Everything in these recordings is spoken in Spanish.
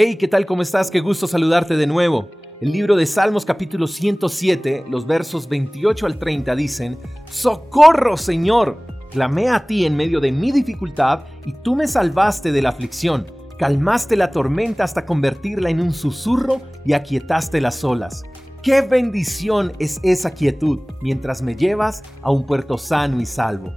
Hey, ¿qué tal? ¿Cómo estás? Qué gusto saludarte de nuevo. El libro de Salmos capítulo 107, los versos 28 al 30 dicen, Socorro, Señor. Clamé a ti en medio de mi dificultad y tú me salvaste de la aflicción. Calmaste la tormenta hasta convertirla en un susurro y aquietaste las olas. Qué bendición es esa quietud mientras me llevas a un puerto sano y salvo.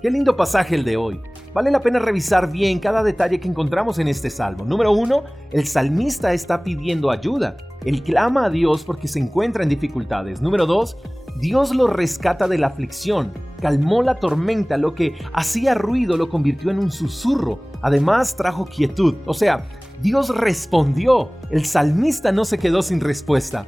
Qué lindo pasaje el de hoy. Vale la pena revisar bien cada detalle que encontramos en este salmo. Número uno, el salmista está pidiendo ayuda. Él clama a Dios porque se encuentra en dificultades. Número dos, Dios lo rescata de la aflicción, calmó la tormenta, lo que hacía ruido lo convirtió en un susurro. Además trajo quietud, o sea, Dios respondió. El salmista no se quedó sin respuesta.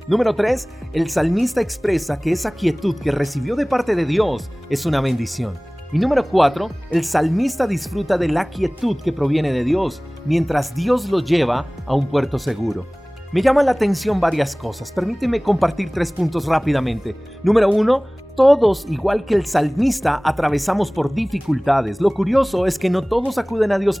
Número 3. El salmista expresa que esa quietud que recibió de parte de Dios es una bendición. Y número 4, el salmista disfruta de la quietud que proviene de Dios, mientras Dios lo lleva a un puerto seguro. Me llama la atención varias cosas, permíteme compartir tres puntos rápidamente. Número 1, todos, igual que el salmista, atravesamos por dificultades. Lo curioso es que no todos acuden a Dios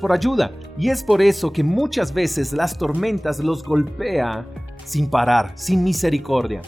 por ayuda, y es por eso que muchas veces las tormentas los golpea sin parar, sin misericordia.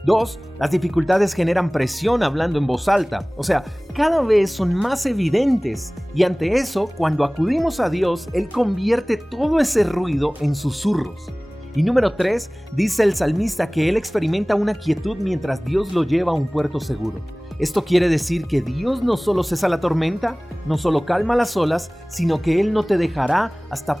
Dos, las dificultades generan presión hablando en voz alta, o sea, cada vez son más evidentes y ante eso, cuando acudimos a Dios, Él convierte todo ese ruido en susurros. Y número 3, dice el salmista que él experimenta una quietud mientras Dios lo lleva a un puerto seguro. Esto quiere decir que Dios no solo cesa la tormenta, no solo calma las olas, sino que Él no te dejará hasta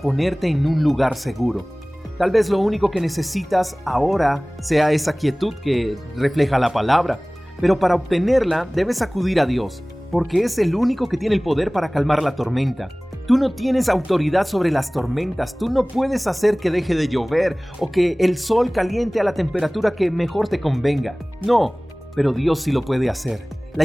ponerte en un lugar seguro. Tal vez lo único que necesitas ahora sea esa quietud que refleja la palabra, pero para obtenerla debes acudir a Dios, porque es el único que tiene el poder para calmar la tormenta. Tú no tienes autoridad sobre las tormentas, tú no puedes hacer que deje de llover o que el sol caliente a la temperatura que mejor te convenga. No, pero Dios sí lo puede hacer. La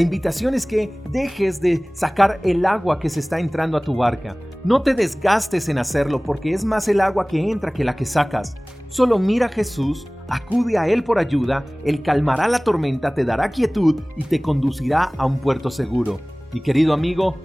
invitación es que dejes de sacar el agua que se está entrando a tu barca. No te desgastes en hacerlo porque es más el agua que entra que la que sacas. Solo mira a Jesús, acude a Él por ayuda, Él calmará la tormenta, te dará quietud y te conducirá a un puerto seguro. Mi querido amigo,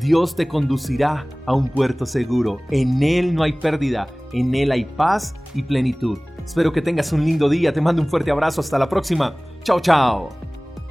Dios te conducirá a un puerto seguro. En Él no hay pérdida, en Él hay paz y plenitud. Espero que tengas un lindo día, te mando un fuerte abrazo, hasta la próxima. Chao, chao.